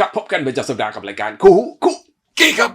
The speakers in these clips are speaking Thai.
ครับพบกันเป็นจัดสัปดาห์กับรายการคู่หูคู่กี้ครับ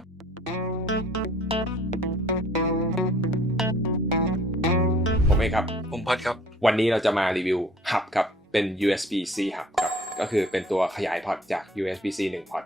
ผมเองครับ ผมพัดครับ วันนี้เราจะมารีวิวหับครับ เป็น USB-C หับครับ ก็คือเป็นตัวขยายพอร์ตจาก USB-C 1พอร์ต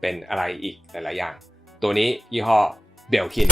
เป็นอะไรอีกหลาย ๆ อย่าง ตัวนี้ยี่ห้อเบลคิน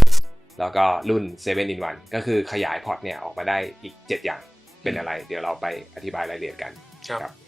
แล้วก็รุ่น7 in 1ก็คือขยายพอร์ตเนี่ยออกมาได้อีก 7 อย่างเป็นอะไร เดี๋ยวเราไปอธิบายรายละเอียดกันครับครับ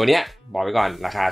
ตัวเนี้ยบอกไว้ก่อนราคา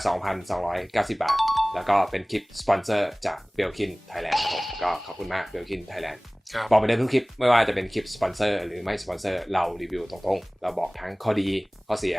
2,290 บาท แล้วก็เป็นคลิปสปอนเซอร์จากเบลคินไทยแลนด์ครับผมก็ขอบคุณมากเบลคินไทยแลนด์ครับบอกไปได้ทุกคลิปไม่ว่าจะเป็นคลิปสปอนเซอร์หรือไม่สปอนเซอร์เรารีวิวตรงๆ เราบอกทั้งข้อดีข้อเสีย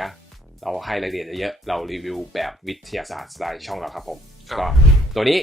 เราให้รายละเอียดเยอะๆเรารีวิวแบบวิทยาศาสตร์สไตล์ช่องเราครับผมครับก็ตัวนี้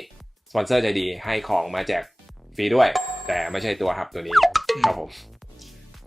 สปอนเซอร์ใจดีให้ของมาแจกฟรีด้วย แต่ไม่ใช่ตัวฮับตัวนี้ครับผม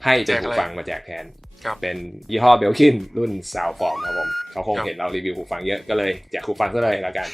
ให้เป็นหูฟังมาแจกแทนครับ เป็นยี่ห้อเบลคินรุ่นซาวฟอร์มครับผมเขาคงครับเห็นเรารีวิวหูฟังเยอะก็เลยแจกหูฟังซะเลยละกัน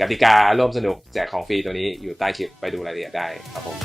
กติการ่วมสนุกแจกของฟรีตัวนี้อยู่ใต้คลิปไปดูรายละเอียดได้ครับผม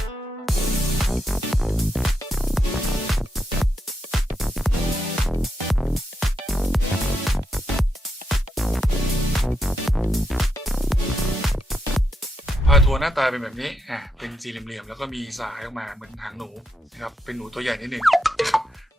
พาทัวร์หน้าตาเป็นแบบนี้อ่าเป็นสี่เหลี่ยมๆแล้วก็มีสายออกมาเหมือนหางหนูนะครับเป็นหนูตัวใหญ่นิดหนึ่ง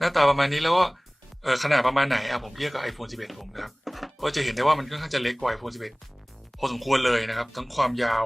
หน้าตาประมาณนี้แล้วก็เออขนาดประมาณไหนอะผมเทียบกับ iPhone 11 ผมนะครับ ก็จะเห็นได้ว่ามันค่อนข้างจะเล็กกว่า iPhone 11 พอสมควรเลยนะครับ ทั้งความยาว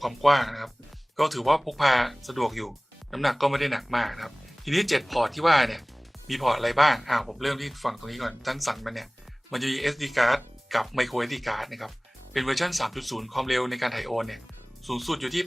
ความกว้างนะครับ ก็ถือว่าพกพาสะดวกอยู่ น้ำหนักก็ไม่ได้หนักมากนะครับ ทีนี้ 7 พอร์ตที่ว่าเนี่ยมีพอร์ตอะไรบ้างอ่าผมเริ่มที่ฝั่งตรงนี้ก่อนด้านสั่นมันเนี่ยมันจะมี SD card กับ micro SD card นะครับเป็นเวอร์ชัน3.0 ความเร็วในการถ่ายโอนเนี่ยสูงสุดอยู่ที่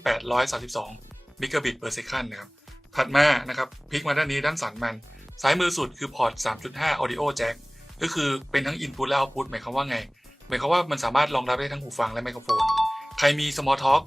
832มิกะบิต per second นะครับถัดมานะครับพลิกมาด้านนี้ด้านสันมัน ซ้ายมือสุดคือพอร์ต 3.5 audio jack ก็คือเป็นทั้ง input และ output หมายความว่าไง หมายความว่ามันสามารถรองรับได้ทั้งหูฟังและไมโครโฟน ใครมี small talk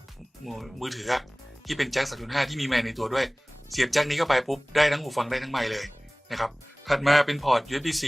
มือมือถืออะที่เป็นแจ็ค 3.5 ที่มีไมค์ในตัวด้วย เสียบแจ็คนี้เข้าไปปุ๊บ ได้ทั้งหูฟังได้ทั้งไมค์เลยนะครับ ถัดมาเป็นพอร์ต USB-C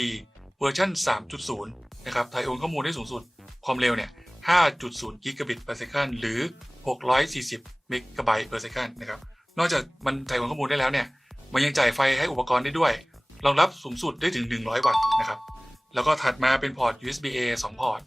เวอร์ชัน3.0 นะครับ ถ่ายโอนข้อมูลได้สูงสุด ความเร็วเนี่ย 5.0 กิกะบิต per second หรือ 640 เมกะไบต์ per second นะครับ นอกจากมันถ่ายโอนข้อมูลได้แล้วเนี่ย มันยังจ่ายไฟให้อุปกรณ์ได้ด้วย รองรับสูงสุดได้ถึง 100 วัตต์นะครับ แล้วก็ถัดมาเป็นพอร์ต USB A 2 พอร์ต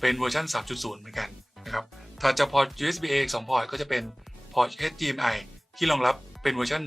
เป็นเวอร์ชัน3.0 เหมือนกันนะครับถัดจากพอร์ต USB A 2 พอร์ตก็จะเป็นพอร์ต HDMI ที่รองรับเป็นเวอร์ชัน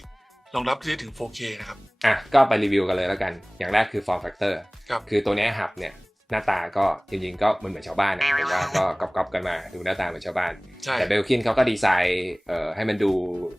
1.4 รองรับได้ถึง 4K นะครับ อะก็ไปรีวิวกันเลยแล้วกัน อย่างแรกคือ form factor ครับ คือตัวเนี้ยหับเนี่ย หน้าตาก็จริงๆก็เหมือนเหมือนชาวบ้านนะผมว่าก็ก๊อปๆกันมาดูหน้าตาเหมือนชาวบ้านใช่แต่เบลคินเขาก็ดีไซน์เอ่อให้มันดู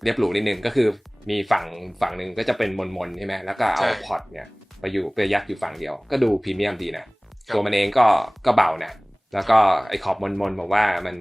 เรียบหรูนิดนึงก็คือมีฝั่งฝั่งหนึ่งก็จะเป็นมนๆใช่ไหมแล้วก็เอาใช่พอร์ตเนี่ยไปอยู่ไปยัดอยู่ฝั่งเดียว ก็ดูพรีเมียมดีนะครับตัวมันเองก็ก็เบานะแล้วก็ไอ้ขอบมนๆผมว่ามัน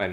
มัน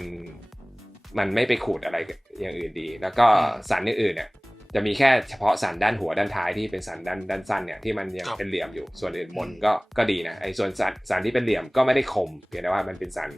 มันไม่ไปขูดอะไรอย่างอื่นดี แล้วก็สันอื่นๆเนี่ย จะมีแค่เฉพาะสันด้านหัวด้านท้ายที่เป็นสันด้านด้านสั้นเนี่ยที่มันยังครับเป็นเหลี่ยมอยู่ส่วนอื่นมนอืมก็ก็ดีนะไอ้ส่วนสันสันที่เป็นเหลี่ยมก็ไม่ได้คมเพียงแต่ว่ามันเป็นสัน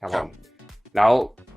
ครับคผรับมแล้ว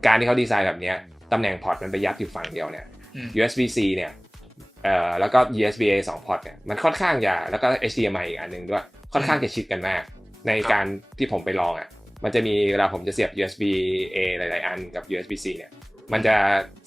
การที่เขาดีไซน์แบบเนี้ยตำแหน่งพอร์ตมันไปยัดอยู่ฝั่งเดียวเนี่ยอืม USB-C เนี่ยเอ่อแล้วก็ USB-A 2พอร์ตเนี่ยมันค่อนข้างจะแล้วก็ HDMI อีกอันหนึ่งด้วยค่อนข้างจะชิดกันมาก ในการที่ผมไปลองอะมันจะมีเวลาผมจะเสียบ USB-A หลาย ๆ อันกับ USB-C เนี่ย มันจะ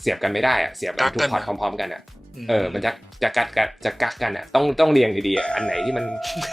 เสียบกันไม่ได้อะเสียบกันทุกพอร์ตพร้อม ๆ กันอะ เออมันจะจะกัดกันจะกักกันอะต้องต้องเรียงดีๆอะอันไหนที่มัน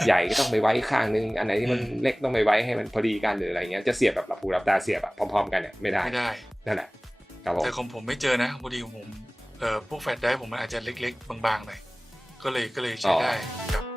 ใหญ่ก็ต้องไปไว้ข้างนึง อันไหนที่มันอืมเล็กต้องไปไว้ให้มันพอดีกันหรืออะไรเงี้ยจะเสียบแบบหลับหูหลับตาเสียบแบบพร้อมๆกันเนี่ยไม่ได้ไม่ได้นั่นแหละครับผมแต่ของผมไม่เจอนะพอดีของผมเอ่อพวกแฟลชไดรฟ์ผมมันอาจจะเล็กๆ บางๆหน่อยก็เลยก็เลยใช้ได้ครับ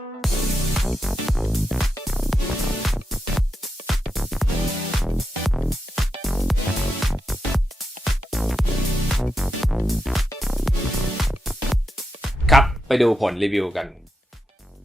ไปดูผลรีวิวกัน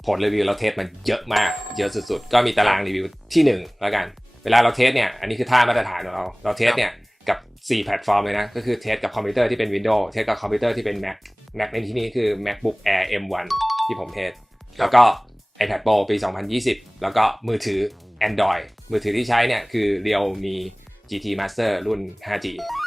ผลรีวิวเราเทสมันเยอะมาก เยอะสุดๆ ก็มีตารางรีวิวที่หนึ่งแล้วกัน เวลาเราเทสเนี่ย อันนี้คือท่ามาตรฐานของเรา เราเทสเนี่ยกับ 4 แพลตฟอร์มเลยนะ ก็คือเทสกับคอมพิวเตอร์ที่เป็น Windows เทสกับคอมพิวเตอร์ที่เป็น Mac Mac ในที่นี้คือ MacBook Air M1 ที่ผมเทส แล้วก็ iPad Pro ปี 2020 แล้วก็มือถือ Android มือถือที่ใช้เนี่ยคือ Realme GT Master รุ่น 5G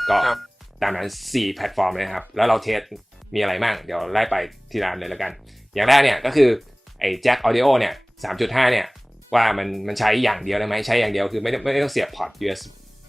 ก็ครับตามนั้น 4 แพลตฟอร์มเลยนะครับ แล้วเราเทส มีอะไรบ้างเดี๋ยวไล่ไปทีละอันเลยแล้วกัน อย่างแรกเนี่ยก็คือไอ้แจ็คออดิโอเนี่ย3.5เนี่ยว่ามันมันใช้อย่างเดียวได้ไหมใช้อย่างเดียวคือไม่ได้ไม่ได้ต้องเสียบพอร์ต US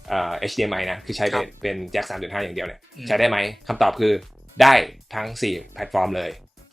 เอ่อ HDMI นะคือใช้เป็นเป็นแจ็ค3.5อย่างเดียวเนี่ยอืมใช้ได้ไหมคำตอบคือได้ทั้ง 4 แพลตฟอร์มเลย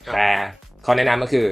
ครับแต่ข้อแนะนำก็คือ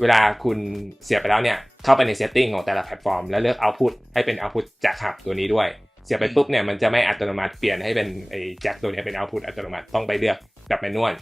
เวลาคุณเสียบไปแล้วเนี่ยเข้าไปใน setting ของแต่ละแพลตฟอร์ม แล้วเลือก output ให้เป็น output จากหับตัวนี้ด้วย เสียบไปปุ๊บเนี่ยมันจะไม่อัตโนมัติเปลี่ยนให้เป็นไอ้แจ็คตัวเนี้ยเป็นเอาพุตอัตโนมัติต้องไปเลือกแบบแมนนวล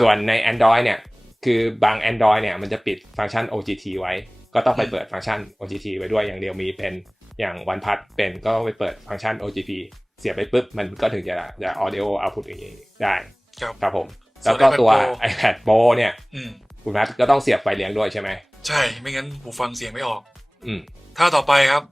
ส่วนใน Android เนี่ย คือบาง Android เนี่ยมันจะปิดฟังก์ชัน OGT ไว้ ก็ต้องไปเปิดฟังก์ชัน OGT ไว้ด้วยอย่างเดียวมีเป็นอย่าง OnePlus เป็นก็ไปเปิดฟังก์ชัน OGT เสียบไปปุ๊บมันก็ถึงจะจะ audio output อย่างนี้ได้ครับครับผมส่แล้ววนก็ตัว iPad Pro iPad Pro เนี่ยอืมคุณพัทก็ต้องเสียบไฟเลี้ยงด้วยใช่ไหมใช่ไม่งั้นหูฟังเสียงไม่ออก อืมถ้าต่อไปครับ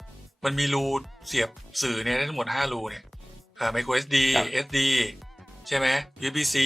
มันมีรูเสียบสื่อเนี่ยได้ทั้งหมด 5 รูเนี่ยอ่า micro SD ครับ SD ใช่ไหม USB C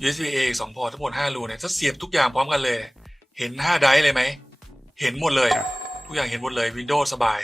USB A อีกสองพอร์ตทั้งหมด5รูเนี่ยถ้าเสียบทุกอย่างพร้อมกันเลย เห็น5ไดรฟ์เลยไหม เห็นหมดเลยครับทุกอย่างเห็นหมดเลย Windows สบาย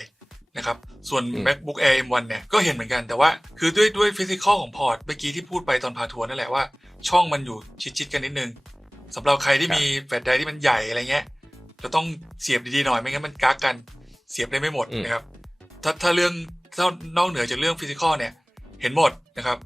นะครับ ส่วนอืม MacBook Air M1 เนี่ยก็เห็นเหมือนกันแต่ว่า คือด้วยด้วยฟิสิกอลของพอร์ตเมื่อกี้ที่พูดไปตอนพาทัวร์นั่นแหละว่า ช่องมันอยู่ชิดๆกันนิดนึงสำหรับใครที่มีแฟลชไดรฟ์ที่มันใหญ่อะไรเงี้ยจะต้องเสียบดีๆหน่อยไม่งั้นมันกักกันเสียบได้ไม่หมดอืมนะครับถ้าถ้าเรื่องถ้านอกเหนือจากเรื่องฟิสิกอลเนี่ยเห็นหมดนะครับ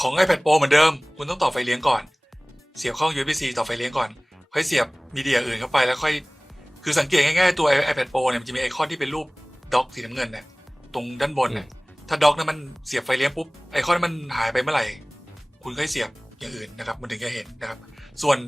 ของ iPad Pro เหมือนเดิม คุณต้องต่อไฟเลี้ยงก่อน เสียบเข้า USB-C ต่อไฟเลี้ยงก่อน ค่อยเสียบมีเดียอื่นเข้าไปแล้วค่อย คือสังเกตง่ายๆตัว iPad Pro เนี่ยมันจะมีไอคอนที่เป็นรูปด็อกสีน้ำเงินเนี่ยตรงด้านบนเนี่ยถ้าด็อกนั้นมันเสียบไฟเลี้ยงปุ๊บไอคอนนั้นมันหายไปเมื่อไหร่ คุณค่อยเสียบอย่างอื่นนะครับมันถึงจะเห็นนะครับ ส่วน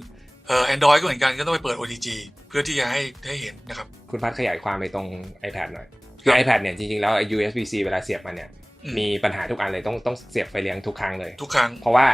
เอ่อ Android ก็เหมือนกันก็ต้องไปเปิด OTG เพื่อที่จะให้ให้เห็นนะครับ คุณพัทขยายความไปตรง iPad หน่อยคือครับ iPad เนี่ยจริงๆแล้วไอ้ USB-C เวลาเสียบมันเนี่ยอื มมีปัญหาทุกอันเลยต้องต้องเสียบไฟเลี้ยงทุกครั้งเลย ทุกครั้ง เพราะว่า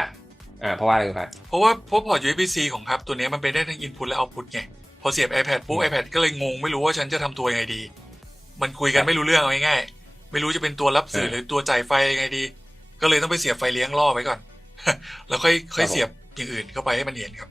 อ่าเพราะว่าอะไรคุณพัทเพราะว่าเพราะพอร์ต USB-C ของพับตัวเนี้ยมันเป็นได้ทั้ง input และ output ไงพอเสียบ iPad ปุ๊บอืม iPad ก็เลยงงไม่รู้ว่าฉันจะทำตัวยังไงดี มันคุยกันไม่รู้เรื่องเอาง่ายๆไม่รู้จะเป็นตัวรับสื่อเออหรือตัวจ่ายไฟยังไงดี ก็เลยต้องไปเสียบไฟเลี้ยงล่อไว้ก่อน แล้วค่อยค่อยครับผมเสียบอย่างอื่นเข้าไปให้มันเห็นครับ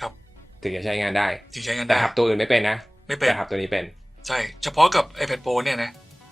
ครับ ถึงจะใช้งานได้ถึงใช้งานแต่ได้หับตัวอื่นไม่เป็นนะ ไม่เป็นแต่หับตัวนี้เป็น ใช่ เฉพาะกับ iPad Pro เนี่ยนะ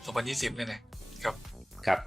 2020เนี่ยนะครับ ครับ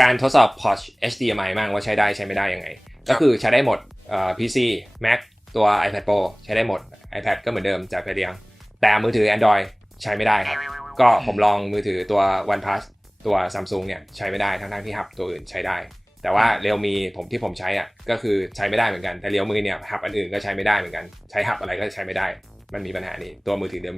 การทดสอบพอร์ต HDMI มั่งว่าใช้ได้ใช้ไม่ได้ยังไงครัก็บคือใช้ได้หมดเอ่อ PC Mac ตัว iPad Pro ใช้ได้หมด iPad ก็เหมือนเดิมจ่ายไฟเลี้ยง แต่มือถือ Android ใช้ไม่ได้ครับ ก็ผมลองมือถือตัว OnePlus ตัว Samsung เนี่ยใช้ไม่ได้ทั้งๆที่หับตัวอื่นใช้ได้ แต่ว่าเรียวมีผมที่ผมใช้อะก็คือใช้ไม่ได้เหมือนกันแต่เรียวมือเนี่ยหับอันอื่นก็ใช้ไม่ได้เหมือนกันใช้หับอะไรก็ใช้ไม่ได้ มันมีปัญหานี้ตัวมือถือเรียว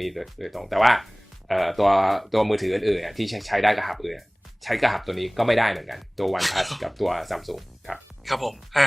มีโดยโดยตรง แต่ว่าเอ่อตัวตัวมือถืออื่นๆอะที่ใช้ใช้ได้กับหับอื่นอะ ใช้กับหับตัวนี้ก็ไม่ได้เหมือนกัน ตัว OnePlus กับตัว Samsung ครับ ครับผมอะ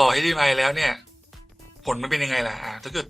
ต่อ HDMI แล้วเนี่ย ผลมันเป็นยังไงล่ะอะถ้าเกิด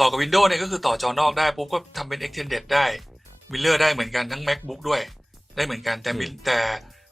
ต่อกับ Windows เนี่ยก็คือต่อจอนอกได้ปุ๊บก็ทำเป็น Extended ได้ Miller ได้เหมือนกันทั้ง MacBook ด้วย ได้เหมือนกันแต่อืม Mil- แต่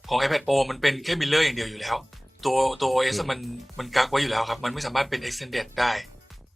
ของ iPad Pro มันเป็นแค่ Miller อย่างเดียวอยู่แล้ว ตัวตัว OS อืมมันมันกักไว้อยู่แล้วครับ มันไม่สามารถเป็น Extended ได้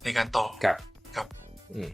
ในการต่อครับครับอืม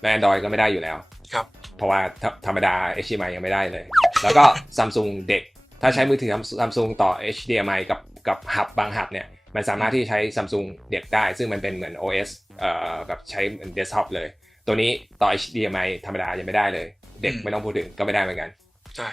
และ Android ก็ไม่ได้อยู่แล้วครับ เพราะว่าธรธรรมดา HDMI ยังไม่ได้เลย แล้วก็ Samsung เด็ก ถ้าใช้มือถือ Samsung ต่อ HDMI กับกับหับบางหับเนี่ยมันสามารถที่จะใช้ Samsung เด็กได้ ซึ่งมันเป็นเหมือน OS เอ่อกับใช้เหมือน desktop เลย ตัวนี้ต่อ HDMI ธรรมดายังไม่ได้เลย เด็กอืมไม่ต้องพูดถึงก็ไม่ได้เหมือนกัน ใช่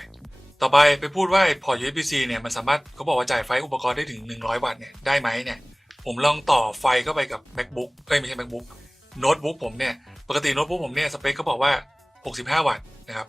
ต่อไปไปพูดว่าไอ้พอร์ต USB-C เนี่ยมันสามารถเขาบอกว่าจ่ายไฟอุปกรณ์ได้ถึง 100 วัตต์เนี่ยได้ไหมเนี่ยผมลองต่อไฟเข้าไปกับ MacBook เอ้ยไม่ใช่ MacBook โน้ตบุ๊กผมเนี่ย ปกติโน้ตบุ๊กผมเนี่ย สเปคเขาบอกว่า 65 วัตต์นะครับ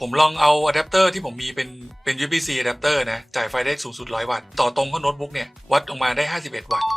ผมลองเอาอะแดปเตอร์ที่ผมมีเป็นเป็น USB-C อะแดปเตอร์นะ จ่ายไฟได้สูงสุด 100 วัตต์ ต่อตรงเข้าโน้ตบุ๊กเนี่ย วัดออกมาได้ 51 วัตต์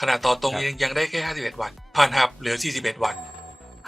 ขนาดต่อตรงครับยังยังได้แค่ 51 วัตต์ ผ่านหับเหลือ 41 วัตต์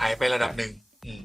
หายไประดับหนึ่งอืม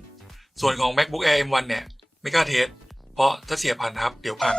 ส่วนของ MacBook Air M1 เนี่ย ไม่กล้าเทส เพราะถ้าเสียบผ่านฮับเดี๋ยวพัง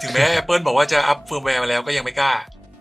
ถึงแม้ Apple บอกว่าจะอัพเฟิร์มแวร์มาแล้วก็ยังไม่กล้า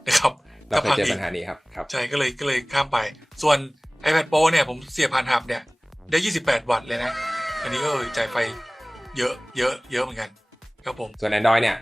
นะครับเราถ้าเคยพังเจออีปักญหานี้ครับครับ ใช่ก็เลยก็เลยข้ามไป ส่วน iPad Pro เนี่ยผมเสียบผ่านฮับเนี่ยได้ 28 วัตต์เลยนะ อันนี้ก็เออจ่ายไฟ เยอะเยอะเยอะเหมือนกันครับผม ส่วน Android เนี่ย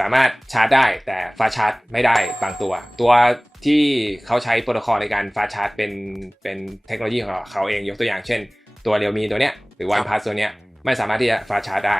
สามารถชาร์จได้แต่ฟาชาร์จไม่ได้บางตัว ตัวที่เขาใช้โปรโตคอลในการฟาชาร์จเป็นเป็นเทคโนโลยีของเขาเองยกตัวอย่างเช่น ตัวเรียวมีตัวเนี้ยหรือ OnePlus ตัวเนี้ยไม่สามารถที่จะฟาชาร์จได้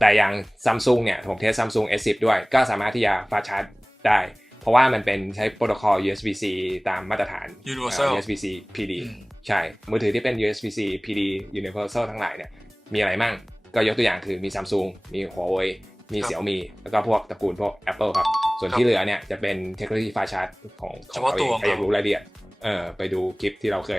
แต่อย่าง Samsung เนี่ยผมเทส Samsung S10 ด้วยก็สามารถที่จะฟาชาร์จได้ เพราะว่ามันเป็นใช้โปรโตคอล USB-C ตามมาตรฐาน Universal เอ่อ USB-C PD อืมใช่ มือถือที่เป็น USB-C PD Universal ทั้งหลายเนี่ยมีอะไรมั่ง ก็ยกตัวอย่างคือมี Samsung มี Huawei มีครับเสี่ยวมีแล้วก็พวกตระกูลพวก Apple ครับ ส่วนครับที่เหลือเนี่ยจะเป็นเทคโนโลยีฟาชาร์จของขเฉองพาะเขาตัเอวงใครอยากรู้รายละเอียดเออไปดูคลิปที่เราเคย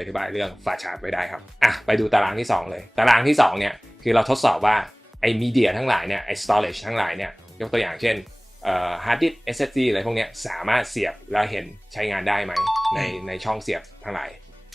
อธิบายเรื่องฟาชาร์จไว้ได้ครับอะไปดูตารางที่ 2 เลย ตารางที่ 2 เนี่ยคือเราทดสอบว่าไอ้มีเดียทั้งหลายเนี่ยไอ้ storage ทั้งหลายเนี่ยยกตัวอย่างเช่นเอ่อ hard disk SSD อะไรพวกเนี้ยสามารถเสียบแล้วเห็นใช้งานได้ไหมในในช่องเสียบทั้งหลาย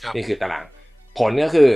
ครับนี่คือตาราง ผลก็คือ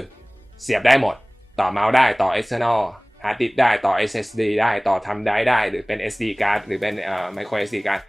เสียบได้หมด ต่อเมาส์ได้ต่อ external ฮาร์ดดิสได้ต่อ SSD ได้ต่อทำได้ได้ หรือเป็น SD card หรือเป็นเอ่อ micro SD card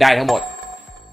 ได้ทั้งหมด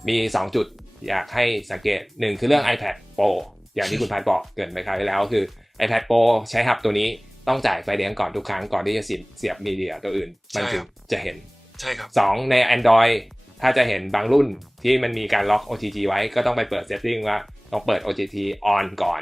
มี 2 จุดอยากให้สังเกต 1 คือเรื่อง iPad Pro อย่างที่คุณพัดบอกเกรินไปคราวที่แล้วคือ iPad Pro ใช้หับตัวนี้ต้องจ่ายไฟแดงก่อนทุกครั้งก่อนที่จะเสียบเสียบมีเดียตัวอื่น มันถึงจะเห็นใช่ครับ2ใน Android ถ้าจะเห็นบางรุ่นที่มันมีการล็อก OTG ไว้ก็ต้องไปเปิด setting ว่าต้องเปิด OTG on ก่อน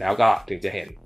แล้วก็ถึงจะเห็นอืม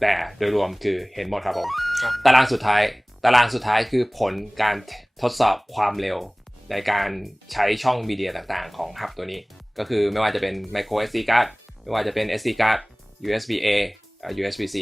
แต่โดยรวมคือเห็นหมดครับผมครับตารางสุดท้าย ตารางสุดท้ายคือผลการทดสอบความเร็ว ในการใช้ช่องมีเดียต่างๆ ของหับตัวนี้ ก็คือไม่ว่าจะเป็น micro SD card ไม่ว่าจะเป็น SD card USB A เอ่อ USB C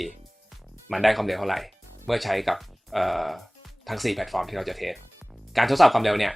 มันได้ความเร็วเท่าไหร่ เมื่อใช้กับเอ่อทั้ง 4 แพลตฟอร์มที่เราจะเทส การทดสอบความเร็วเนี่ย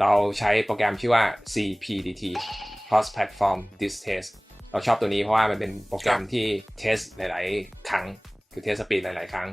เราใช้โปรแกรมชื่อว่า CPDT Cross Platform Disk Test เราชอบตัวนี้เพราะว่ามันเป็นโปรแกรมที่เทสหลาย ๆ ครั้ง คือเทสสปีดหลาย ๆ ครั้ง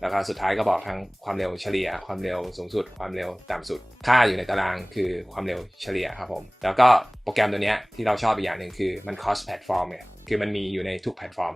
แล้วก็สุดท้ายก็บอกทั้งความเร็วเฉลี่ย ความเร็วสูงสุด ความเร็วต่ำสุด ค่าอยู่ในตารางคือความเร็วเฉลี่ยครับผม แล้วก็โปรแกรมตัวเนี้ยที่เราชอบอีกอย่างหนึ่งคือมัน cross platform เนี่ย คือมันมีอยู่ในทุกแพลตฟอร์ม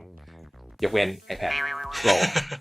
ยกเว้น iPad Pro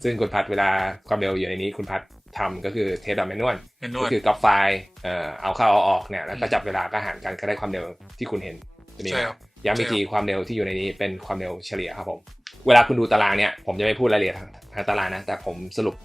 ซึ่งคุณพัดเวลาความเร็วอยู่ในนี้คุณพัดทำก็คือเทสแบบแมนนวลเมนนก็วลคือก๊อปไฟล์เอ่อเอาเข้าเอาออกเนี่ยแล้วก็จับเวลาก็หารกันก็ได้ความเร็วที่คุณเห็นตัวนี้ใช่ครับ ย้ำอีกใช่ครับทีความเร็วที่อยู่ในนี้เป็นความเร็วเฉลี่ยครับผม เวลาคุณดูตารางเนี่ยผมจะไม่พูดรายละเอียดทางทางตารางนะ แต่ผมสรุป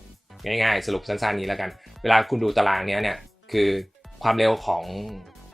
ง่ายๆ สรุปสั้นๆนี้แล้วกัน เวลาคุณดูตารางเนี้ยเนี่ยคือความเร็วของ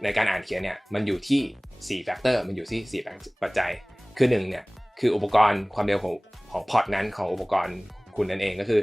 ในการอ่านเขียนเนี่ยมันอยู่ที่ 4 แฟกเตอร์ มันอยู่ที่ 4 ปัจจัย คือหนึ่งเนี่ยคืออุปกรณ์ความเร็วของของพอร์ตนั้นของอุปกรณ์คุณนั่นเองก็คือ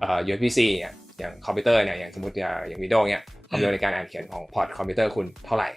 เอ่อ USB-C เนี่ยอย่างคอมพิวเตอร์เนี่ยอย่างสมมติอย่างอย่างวิดีโอเนี่ยความเร็วในการอ่านเขียนของพอร์ตคอมพิวเตอร์คุณเท่าไหร่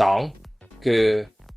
สองคือ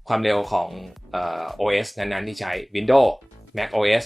ความเร็วของเอ่อ OS นั้นๆ ที่ใช้ Windows Mac OS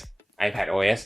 iPad OS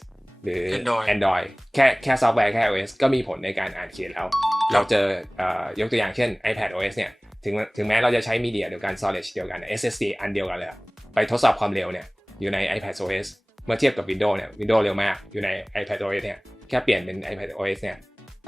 หรือ Android Android แค่แค่ซอฟต์แวร์แค่ OS ก็มีผลในการอ่านเขียนแล้ว เราเจอเอ่อยกตัวอย่างเช่น iPad OS เนี่ยถึงถึงแม้เราจะใช้มีเดียเดียวกัน storage เดียวกัน SSD อันเดียวกันเลยอะไปทดสอบความเร็วเนี่ยอยู่ใน iPad OS เมื่อเทียบกับ Windows เนี่ย Windows เร็วมากอยู่ใน iPad OS เนี่ยแค่เปลี่ยนเป็น iPad OS เนี่ย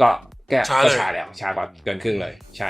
ก็แก้ช้าก็เลยช้าแล้วช้ากว่าเกินครึ่งเลยใช่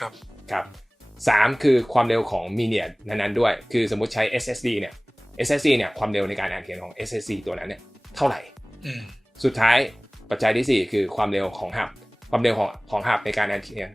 ครับครับ สามคือความเร็วของมีเดียนั้นๆด้วย คือสมมุติใช้ SSD เนี่ย SSD เนี่ยความเร็วในการอ่านเขียนของ SSD ตัวนั้นเนี่ยเท่าไหร่อืมสุดท้ายปัจจัยที่ 4 คือความเร็วของหับความเร็วของของหับในการอ่านเขียน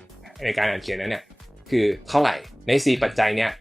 ในการอ่านเขียนนั้นเนี่ยคือเท่าไหร่ใน 4 ปัจจัยเนี่ย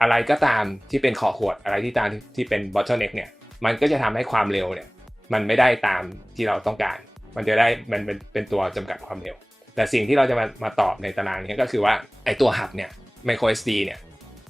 อะไรก็ตามที่เป็นขอขวดอะไรที่ตามที่ที่เป็น bottleneck เนี่ยมันก็จะทำให้ความเร็วเนี่ยมันไม่ได้ตามที่เราต้องการ มันจะได้มันเป็นเป็นตัวจำกัดความเร็ว แต่สิ่งที่เราจะมามาตอบในตารางเนี้ก็คือว่าไอตัวหับเนี่ย micro SD เนี่ย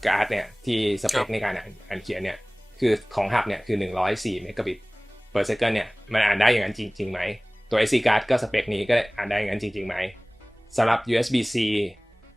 การ์ดเนี่ยที่สเปครัคบในการอ่านอ่านเขียนเนี่ยคือของหับเนี่ยคือ 104เมกะบิต per second เนี่ยมันอ่านได้อย่างนั้นจริงๆไหมตัว SD card ก็สเปคนี้ก็อ่านได้อย่างนั้นจริงๆไหมสำหรับ USB-C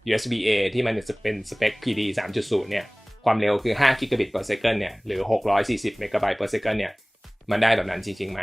USB A ที่มันเป็นสเปค PD 3.0 เนี่ยความเร็วคือ5 gigabit per second เนี่ยหรือ 640 megabyte per second เนี่ยมันได้แบบนั้นจริงๆไหม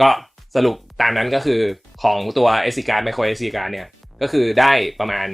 ก็สรุปตามนั้นก็คือของตัว SD card micro SD card เนี่ยก็คือได้ประมาณ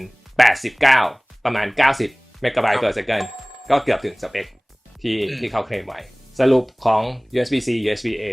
89 ประมาณ 90 megabyte per second ก็เกือบถึงสเปคที่อืมที่เขาเคลมไว้ สรุปของ USB-C USB A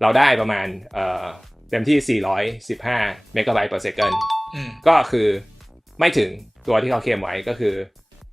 เราได้ประมาณเอ่อเต็มที่ 415 megabyte per second อืมก็คือไม่ถึงตัวที่เขาเคลมไว้ก็คือ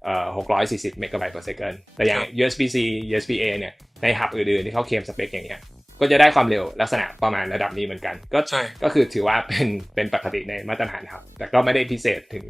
เอ่อ640 megabyte per second แต่อย่างครับ USB-C USB-A เนี่ย ในหับอื่นๆที่เขาเคลมสเปคอย่างเงี้ย ก็จะได้ความเร็วลักษณะประมาณระดับนี้เหมือนกัน ก็ใช่ก็คือถือว่าเป็นเป็นปกติในมาตรฐานครับ แต่ก็ไม่ได้พิเศษถึง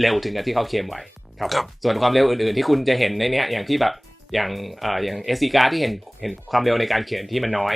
เร็วถึงกับที่เขาเคลมไว้ครับผมครับส่วนความเร็วอื่นๆที่คุณจะเห็นในเนี้ยอย่างที่แบบอย่างเอ่ออย่าง SD card ที่เห็นเห็นความเร็วในการเขียนที่มันน้อย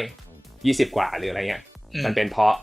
20 กว่าหรืออะไรเงี้ยอืมมันเป็นเพราะ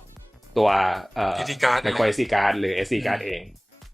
ตัวเอ่อ SD card ไมโคร SD card หรือ SD card เอง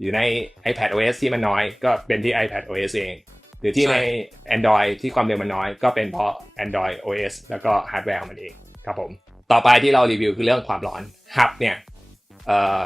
อยู่ใน iPad OS ที่มันน้อยก็เป็นที่ iPad OS เอง หรือที่ใช่ใน Android ที่ความเร็วมันน้อย ก็เป็นเพราะ Android OS แล้วก็ฮาร์ดแวร์ของมันเองครับผมต่อไปที่เรารีวิวคือเรื่องความร้อนฮับเนี่ยเอ่อ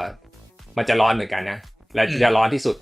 มันจะร้อนเหมือนกันนะ และอืมจะร้อนที่สุด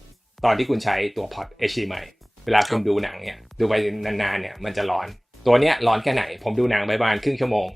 ตอนที่คุณใช้ตัวพอร์ต HDMI เวลาคุณดูหนังเนี่ยดูไปนานๆเนี่ยมันจะร้อน ตัวเนี้ยร้อนแค่ไหน ผมดูหนังไปประมาณครึ่งชั่วโมง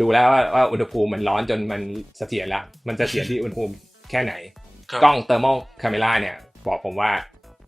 ดูแล้วว่าว่าอุณหภูมิมันร้อนจนมันเสถียรแล้วมันจะเสถียรที่อุณหภูมิแค่ไหนครับกล้องเทอร์โมคาเมราเนี่ยบอกผมว่า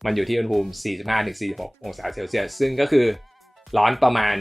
มันอยู่ที่อุณหภูมิ 45-46 องศาเซลเซียส ซึ่งก็คือร้อนประมาณ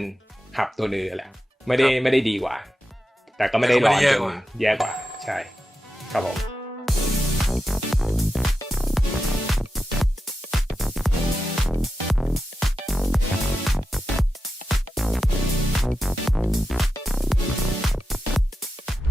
หับตัวเนือแหละ ไม่ได้ไม่ได้ดีกว่า แต่ก็ไม่ได้ร้อนจนแย่กว่า ใช่ ครับผม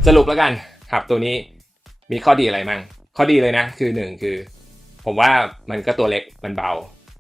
สสรุปแล้วกันหับตัวนี้มีข้อดีอะไรมั่งข้อดีเลยนะ คือหนึ่งคือ ผมว่ามันก็ตัวเล็กมันเบา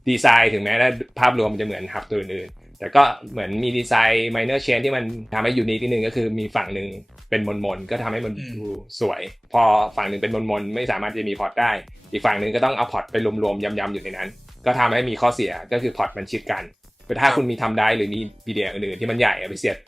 ดีไซน์ถึงแม้ว่าภาพรวมมันจะเหมือนหับตัวอื่นๆแต่ก็เหมือนมีดีไซน์ minor change ที่มันทำให้ยูนิคนิดนึงก็คือมีฝั่งหนึ่งเป็นมนๆก็ทำให้มันอืมดูสวย พอฝั่งหนึ่งเป็นมนๆไม่สามารถจะมีพอร์ตได้ อีกฝั่งหนึ่งก็ต้องเอาพอร์ตไปรวมๆยำๆอยู่ในนั้น ก็ทำให้มีข้อเสียก็คือพอร์ตมันชิดกันแต่ถ้าคุณมีทำได้หรือมีวิดีโออื่นๆที่มันใหญ่เอาไปเสียบเ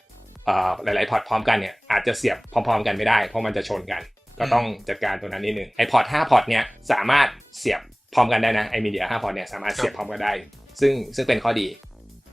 อ่อ หลาย ๆ พอร์ตพร้อมกันเนี่ยอาจจะเสียบพร้อม ๆ กันไม่ได้ เพราะมันจะชนกัน ก็ต้องจัดการตัวนั้นนิดนึงไอพอร์ต5พอร์ตเนี่ยสามารถเสียบพร้อมกันได้นะไอมีเดีย5พอร์ตเนี่ยสามารถเสียบพร้อมกันได้ ซึ่งซึ่งเป็นข้อดี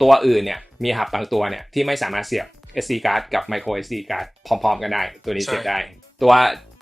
ตัวอื่นเนี่ยมีหับบางตัวเนี่ยที่ไม่สามารถเสียบ SD card กับ micro SD card พร้อม ๆ กันได้ ตัวนี้ใช่เสียบได้ ตัว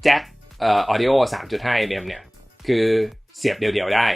แจ็คเอ่อ audio 3.5 mm เนี่ยคือเสียบเดี่ยวๆได้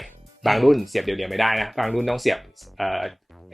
บางรุ่นเสียบเดี่ยวๆไม่ได้นะบางรุ่นต้องเสียบเอ่อ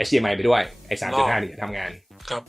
HDMI ไปด้วยไอ้3.5ถึงจะทำงาน ครับ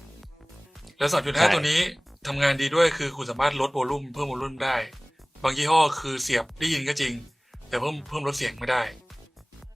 แล้วใช่3.5ตัวนี้ทำงานดีด้วยคือคุณสามารถลดโวลูมเพิ่มโวลูมได้ บางยี่ห้อคือเสียบได้ยินก็จริง แต่เพิ่มเพิ่มลดเสียงไม่ได้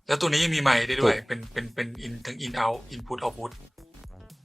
แล้วตัวนี้ยังมีไมค์ได้ด้วย เป็นเป็นเป็นอินทั้งอินเอาอินพุตเอาพุต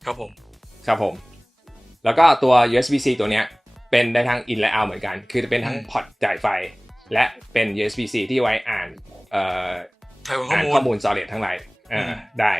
ครับผม ครับผม แล้วก็ตัว USB-C ตัวเนี้ย เป็นได้ทั้ง in และ out เหมือนกัน คือจะเป็นทั้งอืม พอร์ตจ่ายไฟ และเป็น USB-C ที่ไว้อ่านเอ่อถ่ายข้ออ่านมูล ข้อมูล solid ทั้งหลายเอ่ออม ได้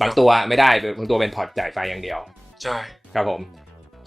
บางตัวไม่ได้บางตัวเป็นพอร์ตจ่ายไฟอย่างเดียว ใช่ครับผม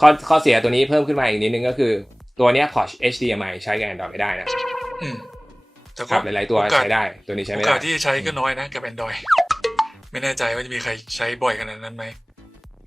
ข้อข้อเสียตัวนี้เพิ่มขึ้นมาอีกนิดนึงก็คือ ตัวเนี้ยพอร์ต HDMI ใช้กับ Android ไม่ได้นะอืมแต่ครับหลายๆตัวโอกาสใช้ได้ตัวนี้ใช้โอไม่กาได้สที่จะใช้ก็น้อยนะกับ Android ไม่แน่ใจว่าจะมีใครใช้บ่อยขนาดนั้นไหม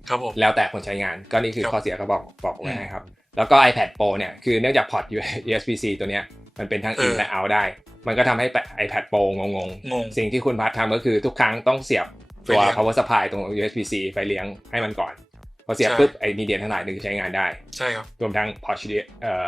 ครับผมแล้วแต่คนใช้งานก็นี่คือครับข้อเสียเขาบอกบอกไว้อืมให้ครับ แล้วก็ iPad Pro เนี่ยคือเนื่องจากพอร์ต USB-C ตัวเนี้ยมันเป็นทั้ง in เออและ out ได้ มันก็ทำให้ iPad Pro งงงงๆสิ่งที่คุณพัดทำก็คือทุกครั้งต้องเสียบตัวไฟเลี้ยง power supply ตรง USB-C ไฟเลี้ยงให้มันก่อนพ อเสียบใช่ปุ๊บไอ้มีเดียทั้งหลายนึงใช้งานได้ ใช่ครับ รวมทั้งพอร์ตเอ่อ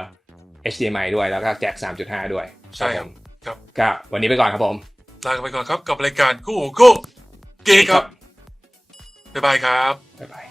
HDMI ด้วยแล้วก็แจ็ค3.5 ด้วย ใช่ผครับมครับก็วันนี้ไปก่อนครับผม ลากันไปก่อนครับกับรายการกู้กู้เกย์ครับ บ๊ายบายครับ บ๊ายบาย